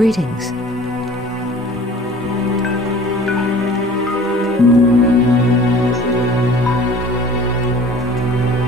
Greetings.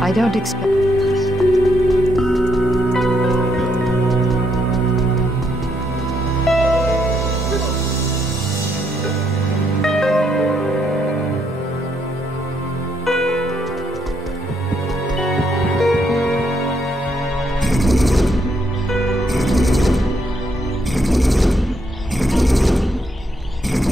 I don't expect.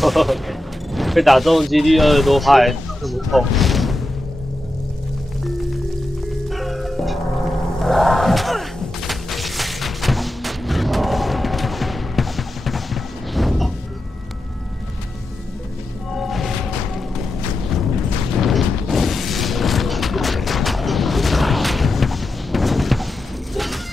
被打中几率二十多块，这么痛。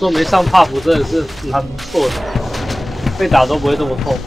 说没上帕普真的是蛮不错的，被打都不会这么痛。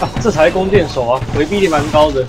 啊，这才弓箭手啊，回避力蛮高的。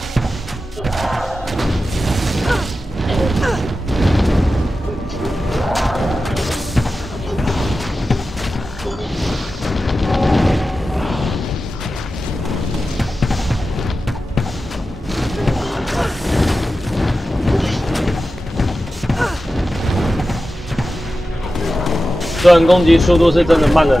攻击速度是真的慢了。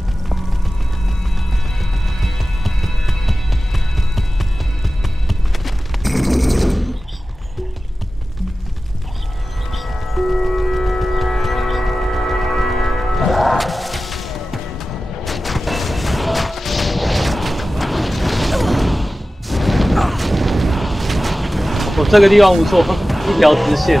这个地方不错，一条直线。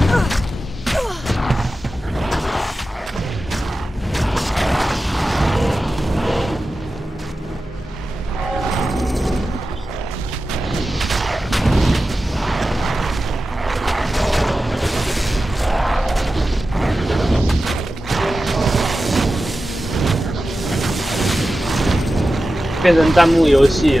变成弹幕游戏。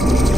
you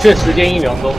确时间一秒钟。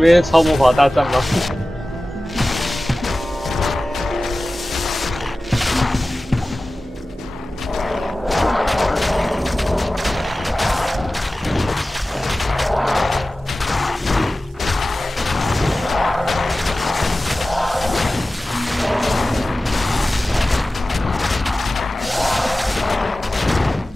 边超魔法大战吗？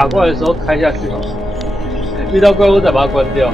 打怪的时候开下去，遇到怪物再把它关掉，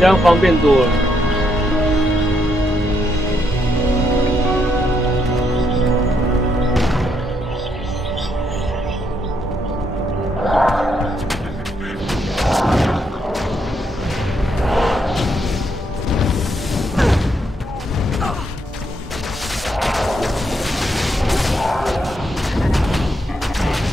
这样方便多了。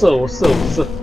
四五四五四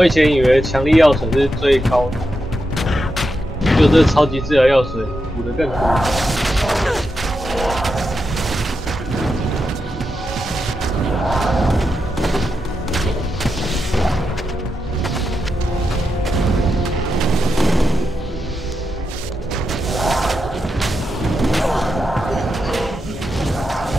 我以前以为强力药水是最高的，就这超级治疗药水补的更多。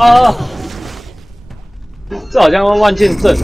啊！这好像万剑阵，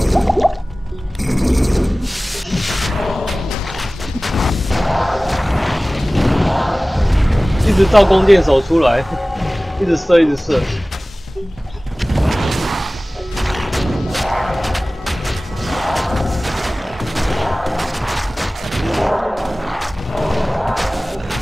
一直造弓箭手出来，一直射，一直射。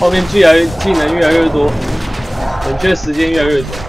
后面技来技能越来越多，冷却时间越来越短。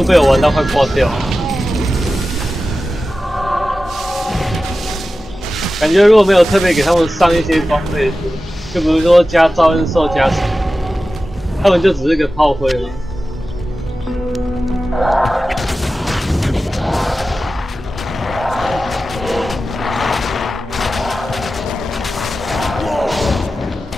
都被我玩到快挂掉，感觉如果没有特别给他们上一些装备，就比如说加招恩兽加成，他们就只是个炮灰了。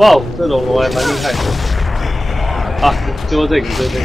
哇，这龙龙还蛮厉害的。啊，就这个，就这个。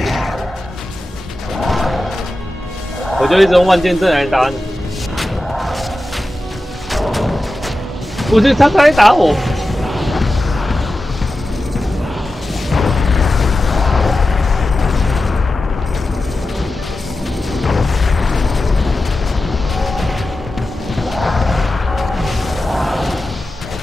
我就一直用万剑阵来打你。我觉得他来打我。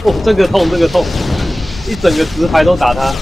哦，这个痛，这个痛，一整个直排都打他。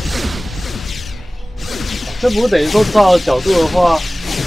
这不是等于说照角度的话，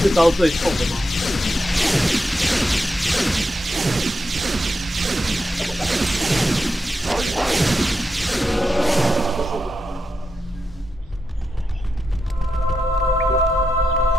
这招最痛的吗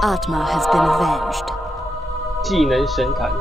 ？Atma has been avenged. 技能神砍。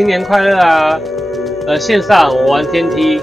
新年快乐啊！呃，线上我玩天梯，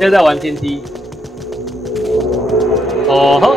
现在在玩天梯。哦吼，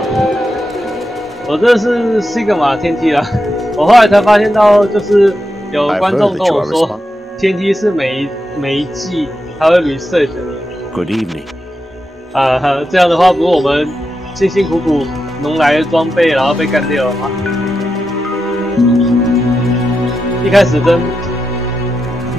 我这是 Sigma 天梯了。我后来才发现到，就是有观众跟我说，天梯是每一每一季它会 reset 的。Good evening. 啊、这样的话，不是我们辛辛苦苦弄来的装备，然后被干掉了吗？一开始真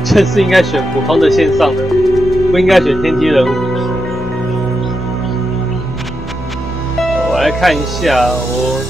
这是应该选普通的线上的，不应该选天梯人物。我来看一下，我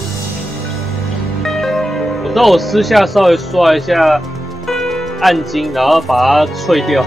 我都有私下稍微刷一下暗金，然后把它脆掉，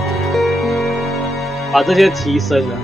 把这些提升了。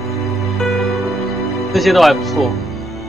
这些都还不错，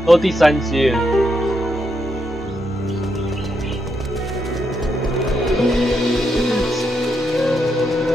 都第三阶了。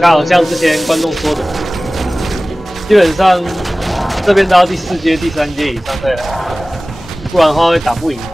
刚好像之前观众说的，基本上这边都要第四阶、第三阶以上再来，不然的话会打不赢的。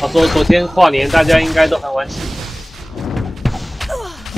他说昨天跨年大家应该都很晚起，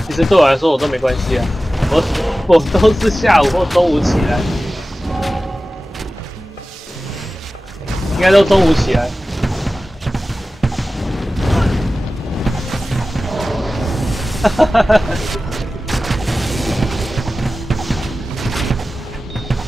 其实对我来说我都没关系啊。我我都是下午或中午起来，应该都中午起来。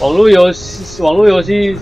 网络游戏，网络游戏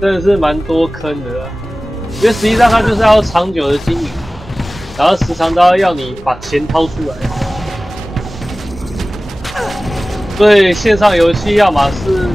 真的是蛮多坑的，因为实际上它就是要长久的经营，然后时常都要要你把钱掏出来。所以线上游戏要么是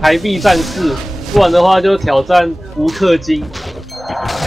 台币战士，不然的话就挑战无氪金，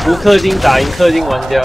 无氪金打赢氪金玩家。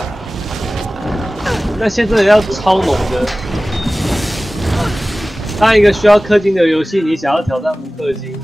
那现在要超浓的，当一个需要氪金的游戏，你想要挑战无氪金，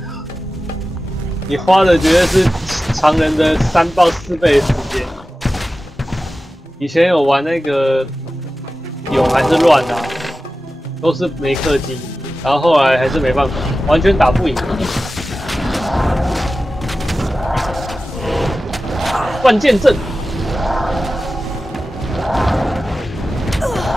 你花的绝对是常人的三到四倍时间。以前有玩那个有还是乱啊？都是没氪金，然后后来还是没办法，完全打不赢。万剑阵，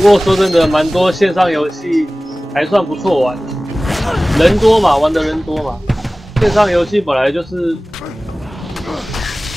不过说真的，蛮多线上游戏还算不错玩，人多嘛，玩的人多嘛。线上游戏本来就是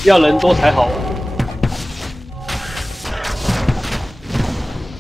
要人多才好玩。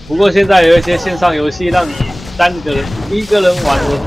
不过现在有一些线上游戏让你单个人一个人玩的，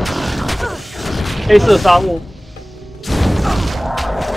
黑色沙漠，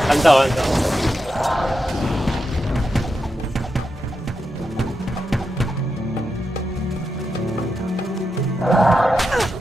看到看到，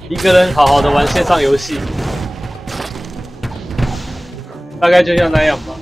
一个人好好的玩线上游戏，大概就像那样吧。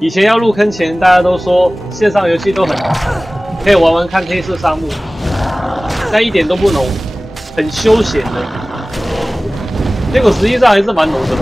以前要入坑前，大家都说线上游戏都很难，可以玩玩看黑色沙漠，但一点都不浓，很休闲的。结果实际上还是蛮浓的。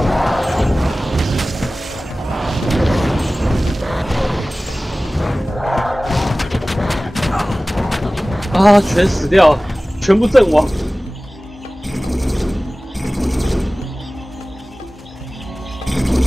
啊！全死掉，全部阵亡。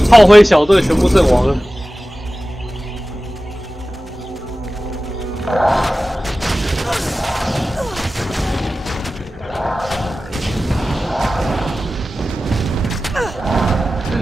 炮灰小队全部阵亡了。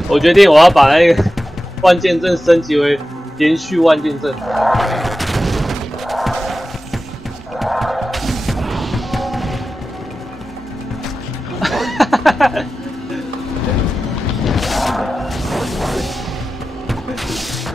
我决定我要把那个万剑阵升级为连续万剑阵。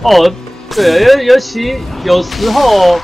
哦，对，尤尤其有时候，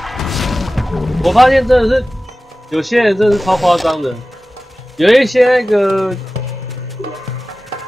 我发现真的是有些人真的是超夸张的，有一些那个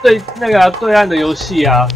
对那个对岸的游戏啊，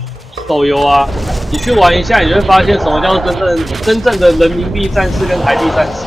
手游啊，你去玩一下，你就会发现什么叫真正真正的人民币战士跟台币战士。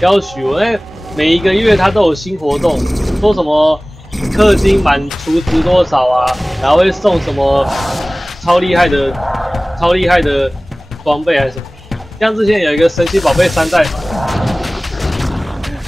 要许我那每一个月他都有新活动，说什么氪金满储值多少啊，然后会送什么超厉害的。超厉害的装备还是什么？像之前有一个神奇宝贝山寨，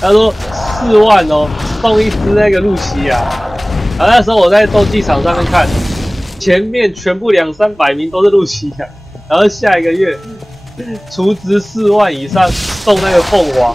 他说四万哦，送一只那个露西亚。然后那时候我在斗技场上面看，前面全部两三百名都是露西亚，然后下一个月储值四万以上送那个凤凰。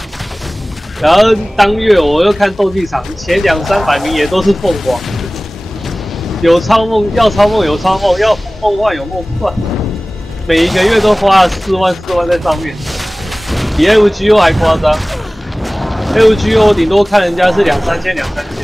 然后当月我又看斗技场，前两三百名也都是凤凰。有超梦要超梦有超梦要梦幻有梦幻。每一个月都花了四万四万在上面，比 F G O 还夸张。F G O 顶多看人家是两三千两三千。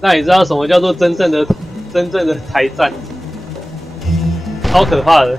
那你知道什么叫做真正的真正的台战？超可怕的！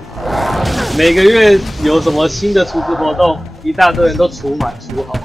每个月有什么新的储值活动，一大堆人都储满储好。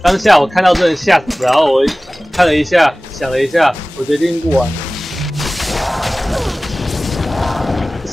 当下我看到真的吓死，然后我看了一下，想了一下，我决定不玩。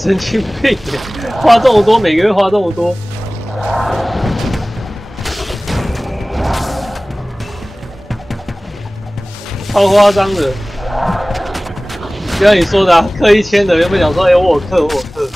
神经病！花这么多，每个月花这么多，超夸张的。就像你说的，啊，氪一千的，原本想说，哎，我氪，我氪，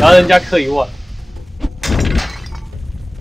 然后人家氪一万。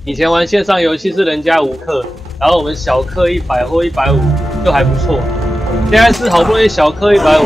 以前玩线上游戏是人家无氪，然后我们小氪一百或一百五就还不错。现在是好不容易小氪一百五，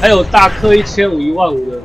还有大氪一千五、一万五的。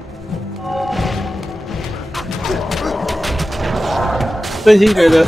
真心觉得，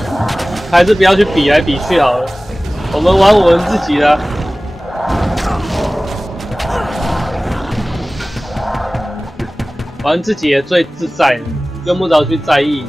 还是不要去比来比去好了。我们玩我们自己的，玩自己也最自在，用不着去在意，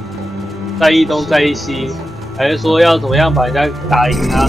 在意东在意西，还是说要怎么样把人家打赢他？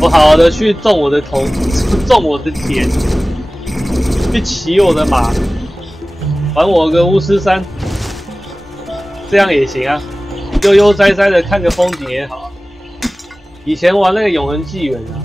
我好好的去种我的头，种我的田，去骑我的马，玩我个巫师山，这样也行啊。悠悠哉哉的看个风景也好。以前玩那个永恒纪元啊，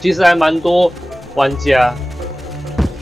其实还蛮多玩家，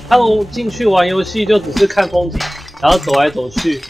他们进去玩游戏就只是看风景，然后走来走去，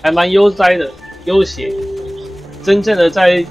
还蛮悠哉的，悠闲，真正的在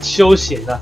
休闲啊。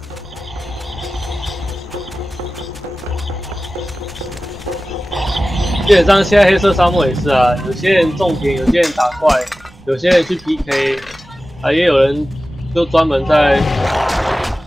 基本上现在黑色沙漠也是啊，有些人种田，有些人打怪。有些人去 PK，啊，也有人就专门在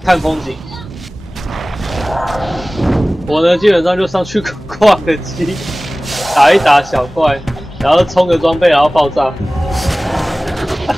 看风景。我呢，基本上就上去挂个机，打一打小怪，然后充个装备，然后爆炸。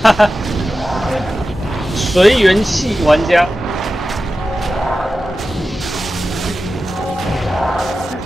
哈哈，随缘系玩家，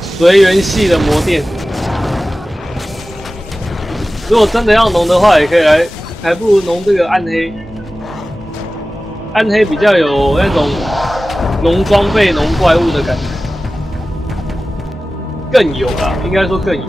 随缘系的魔电。如果真的要浓的话，也可以来，还不如浓这个暗黑。暗黑比较有那种浓装备、浓怪物的感觉，更有啦，应该说更有。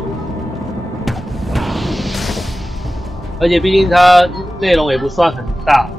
而且毕竟它内容也不算很大，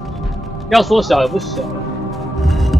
要说小也不小。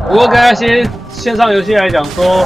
不过跟那些线上游戏来讲，说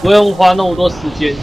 不用花那么多时间。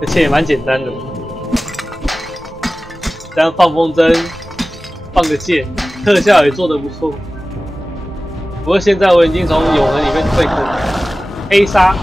而且也蛮简单的。这样放风筝，放个箭，特效也做得不错。不过现在我已经从永恒里面退坑，黑沙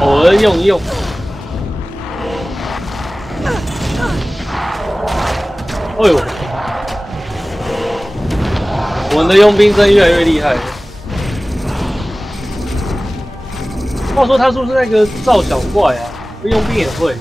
偶尔用一用。哎呦，我们的佣兵真越来越厉害。话说他是不是那个造小怪啊？不佣兵也会。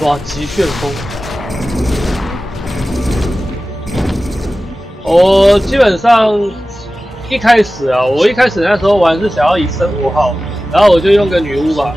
哇，极旋风！我基本上一开始啊，我一开始那时候玩是想要以生活号，然后我就用个女巫吧，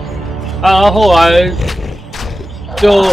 啊，然后后来就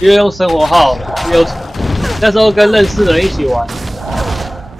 因为用生活号，有那时候跟认识的人一起玩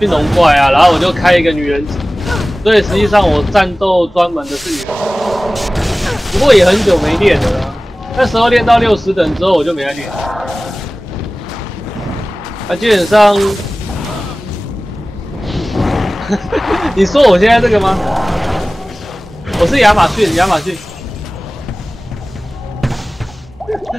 驯龙怪啊，然后我就开一个女人所以实际上我战斗专门的是女人，不过也很久没练了。那时候练到六十等之后，我就没再练。啊，基本上，你说我现在这个吗？我是亚马逊，亚马逊。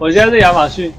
我现在是亚马逊，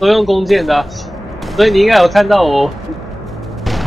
都用弓箭的，所以你应该有看到我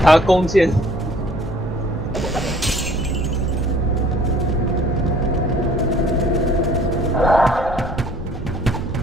拿弓箭。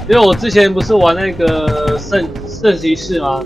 因为我之前不是玩那个圣圣骑士吗？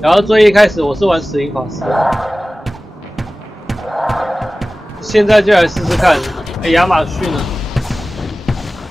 然后最一开始我是玩死灵法师，现在就来试试看。哎，亚马逊呢？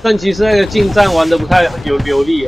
圣骑士那个近战玩的不太有流利，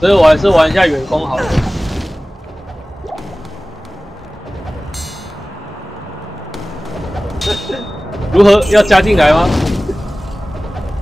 所以我还是玩一下远攻好了。如何要加进来吗？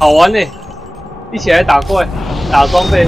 好玩呢，一起来打怪。打装备，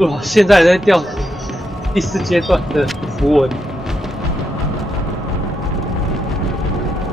哇！现在在掉第四阶段的符文。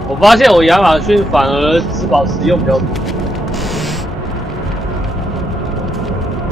我发现我亚马逊反而吃宝石用比较多。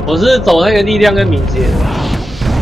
我是走那个力量跟敏捷，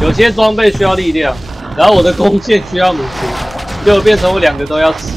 有些装备需要力量，然后我的弓箭需要敏捷，就变成我两个都要吃。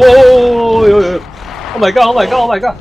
哦呦呦！Oh my god! Oh my god! Oh my god!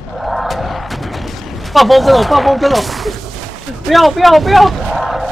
放风筝哦！放风筝哦！不要不要不要！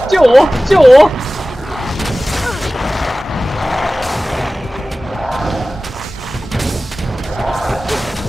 救我救我！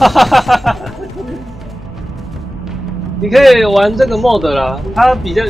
哈哈哈哈哈！你可以玩这个 mod 啦，它比较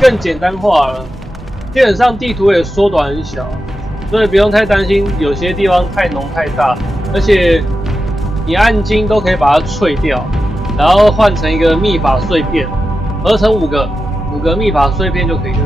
更简单化了，基本上地图也缩短很小，所以不用太担心有些地方太浓太大。而且你暗金都可以把它脆掉，然后换成一个秘法碎片，合成五个五个秘法碎片就可以了，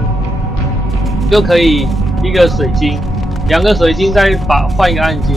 就可以一个水晶，两个水晶再把换一个暗金，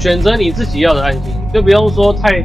选择你自己要的暗金，就不用说太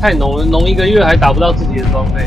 太浓了，浓一个月还打不到自己的装备。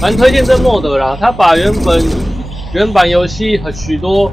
蛮推荐这莫德啦，他把原本。原版游戏和许多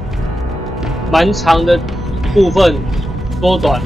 蛮长的部分缩短，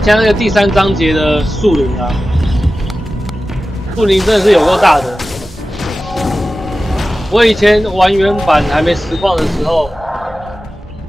像那个第三章节的树林啊，树林真的是有够大的。我以前玩原版还没实况的时候，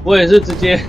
我也是直接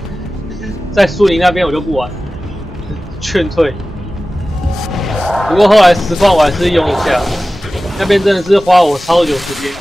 在树林那边我就不玩，劝退。不过后来实况我还是用一下，那边真的是花我超久时间。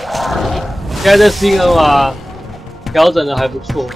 现在这 C N 嘛，调整的还不错，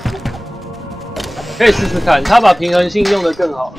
可以试试看。他把平衡性用的更好，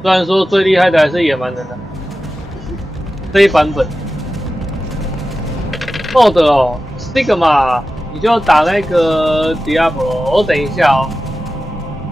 虽然说最厉害的还是野蛮人的这一版本。mod 哦，Sigma，你就打那个 Diablo。我等一下哦，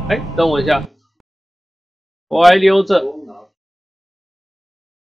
哎，等我一下，我还留着。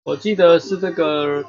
我记得是这个。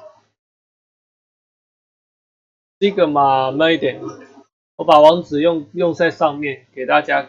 这个嘛慢一点，我把网址用用在上面给大家，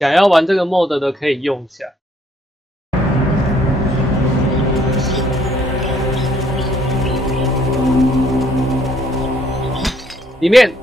想要玩这个 mod 的可以用一下。里面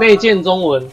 内建中文，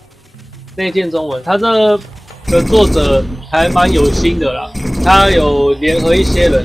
内建中文，它这个作者还蛮有心的啦，他有联合一些人，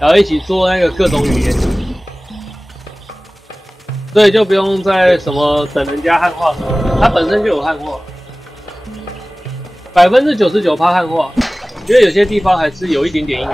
然后一起做那个各种语言，所以就不用再什么等人家汉化什么，他本身就有汉化，百分之九十九怕汉化，因为有些地方还是有一点点英语，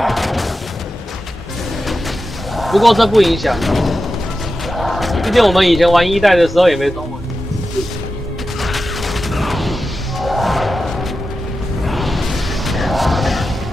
不过这不影响，毕竟我们以前玩一代的时候也没中文。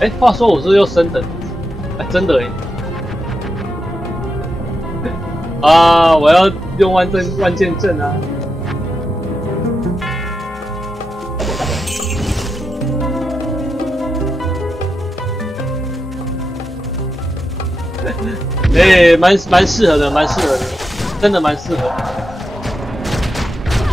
哎，话说我是又升等，哎，真的哎，啊，我要用万证万剑阵啊！哎，蛮蛮适合的，蛮适合的，真的蛮适合，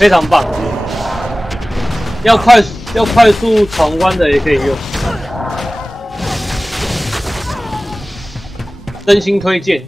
非常棒。要快要快速闯关的也可以用。真心推荐，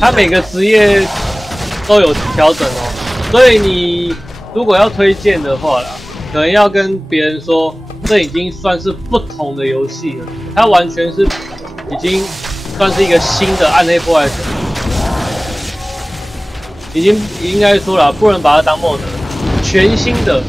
他每个职业都有调整哦，所以你如果要推荐的话啦，可能要跟别人说，这已经算是不同的游戏了，它完全是已经算是一个新的暗黑破坏神，已经应该说了，不能把它当 mod，全新的，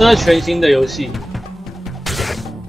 这是全新的游戏，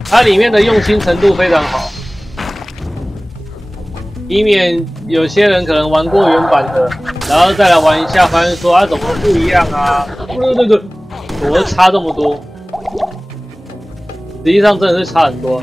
它里面的用心程度非常好。以免有些人可能玩过原版的，然后再来玩一下，发现说啊怎么不一样啊？对对对，怎么差这么多？实际上真的是差很多。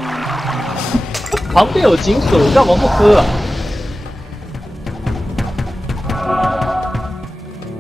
旁边有井水，干嘛不喝啊？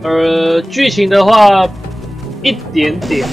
呃，剧情的话一点点，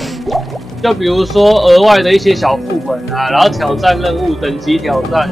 就比如说额外的一些小副本啊，然后挑战任务、等级挑战，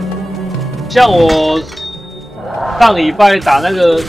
像我。上礼拜打那个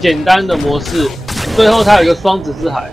简单的模式，最后它有一个双子之海，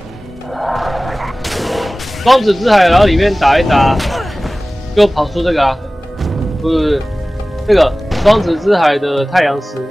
双子之海，然后里面打一打，就跑出这个啊，不是这个双子之海的太阳石，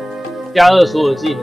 加二所有技能，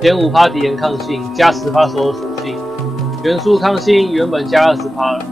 减五趴敌人抗性，加十趴所有属性，元素抗性原本加二十趴了，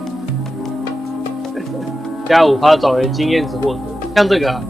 加五趴找人经验值获得，像这个啊。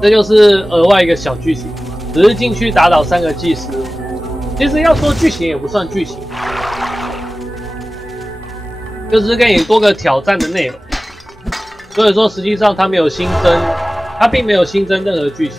这就是额外一个小剧情，只是进去打倒三个祭司。其实要说剧情也不算剧情，就是给你多个挑战的内容。所以说实际上它没有新增，它并没有新增任何剧情。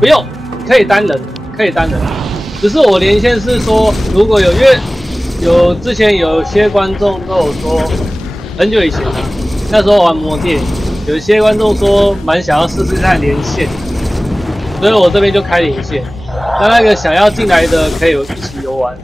不用，可以单人，可以单人。只是我连线是说，如果有因为有之前有些观众都有说，很久以前了那时候玩魔戒。有些观众说蛮想要试试看连线，所以我这边就开连线。那那个想要进来的可以一起游玩。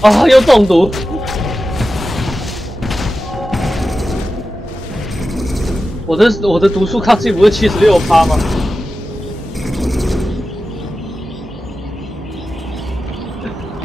啊，又中毒！我的我的毒素抗性不是七十六趴吗？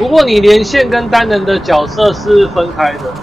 不过你连线跟单人的角色是分开的，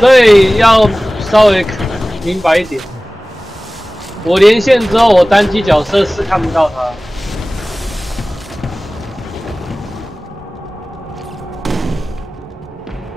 所以要稍微明白一点。我连线之后，我单机角色是看不到他，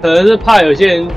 可能是怕有些人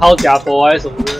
掏假包还是什么的。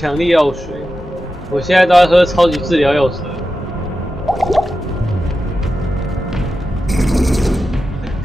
强力药水，我现在都在喝超级治疗药水。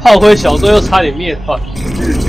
炮灰小队又差点灭团，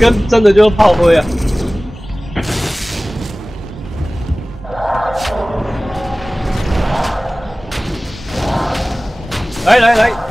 跟真的就是炮灰啊！来来来！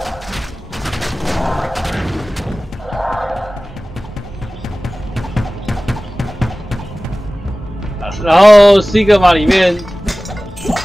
然后西格玛里面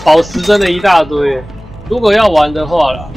宝石真的一大堆，如果要玩的话啦，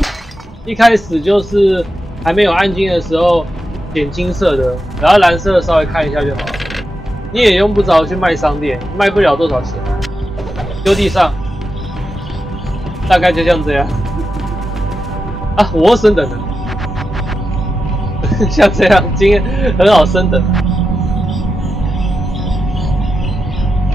一开始就是还没有暗金的时候点金色的，然后蓝色的稍微看一下就好了。你也用不着去卖商店，卖不了多少钱，丢地上。大概就像这样。啊，我升等了，像这样经验很好升等。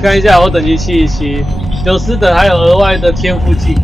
看一下，我等级七十七，九十等还有额外的天赋技。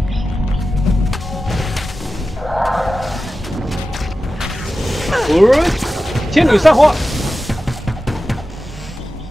天女散花，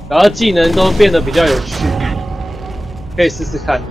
然后技能都变得比较有趣，可以试试看。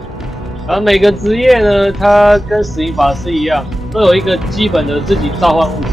然后每个职业呢，它跟死灵法师一样，都有一个基本的自己召唤物体，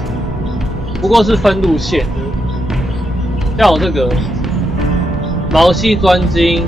不过是分路线的。像我这个毛细专精、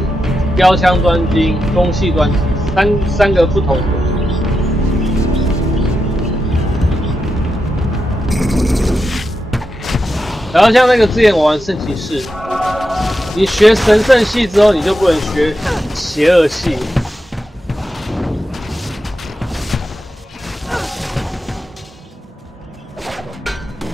标枪专精、弓系专精，三三个不同。然后像那个之前我玩圣骑士，你学神圣系之后，你就不能学邪恶系，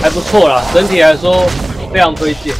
还不错啦，整体来说非常推荐。